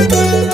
Thank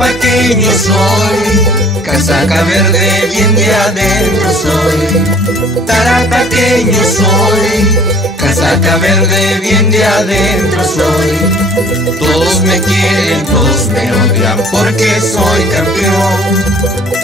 Tarapaqueño soy, casaca verde bien de adentro soy. Tarapaqueño soy, casaca verde bien de adentro soy. Todos me quieren, todos me odian porque soy campeón.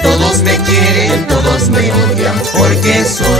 Todos me quieren, todos me odian porque soy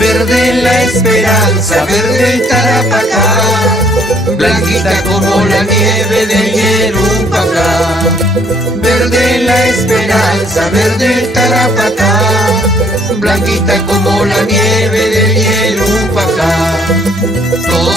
Verde la esperanza, verde el Tarapacá, blanquita como la nieve del Yerupacá. Verde la esperanza, verde el Tarapacá, blanquita como la nieve Yerupacá.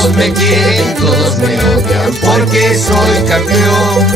Todos me quieren, todos me odian porque soy campeón.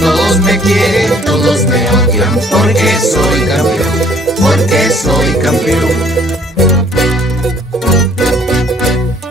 Todos me quieren, todos me odian porque soy campeón, porque soy campeón.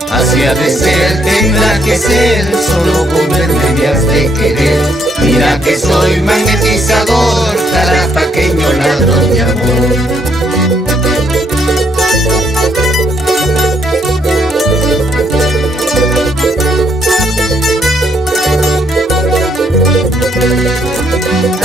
Así ha de ser, tendrá que ser, solo con verme de querer. Mira que soy magnetizador, tarapaqueño ladrón de amor.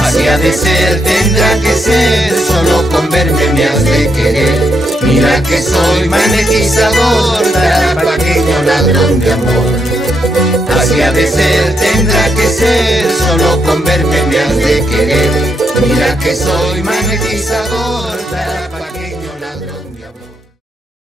Así de ser, tendrá que ser, solo con verme me has de querer. Mira que soy magnetizador, tarapaqueño ladrón de amor. Así ha de ser, tendrá que ser, solo con verme me has de querer. Mira que soy magnetizador.